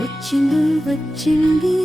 వచ్చింది వచ్చింది.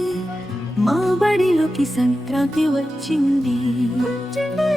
మా బడిలోకి సంక్రాంతి వచ్చింది.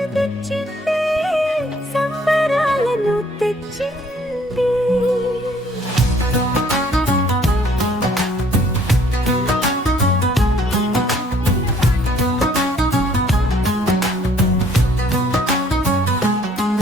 వచ్చింది సంబరాలను తెచ్చింది.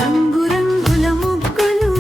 రంగురంగుల ముగ్గులు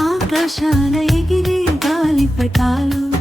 ఆకాశాన ఎగిరే గాలిపటాలు.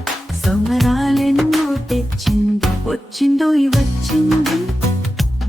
సంవరాలెన్నో తెచ్చింది వచ్చిందో వచ్చింది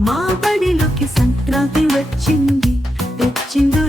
మా బడిలోకి సంక్రాంతి వచ్చింది తెచ్చిందో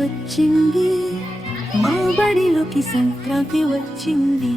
వచ్చింది. మా బడిలోకి సంక్రాంతి వచ్చింది.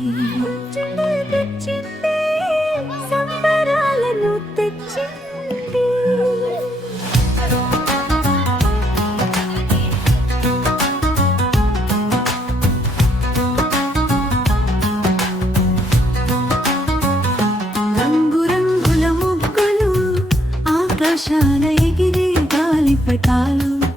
ఆకాశాన ఎగిరే గాలిపటాలు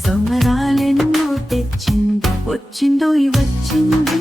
సంబరాలెన్నో తెచ్చింది వచ్చిందో వచ్చింది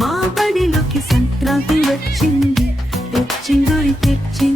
మా బడిలోకి సంక్రాంతి వచ్చింది తెచ్చిందో తెచ్చింది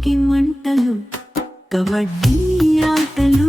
భోగి మంటలు కబడ్డీ ఆటలు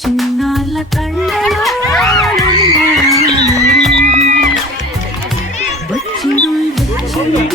చిన్నాల కళ్ళ వచ్చింది.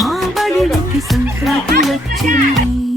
మా సంక్రాంతి వచ్చింది.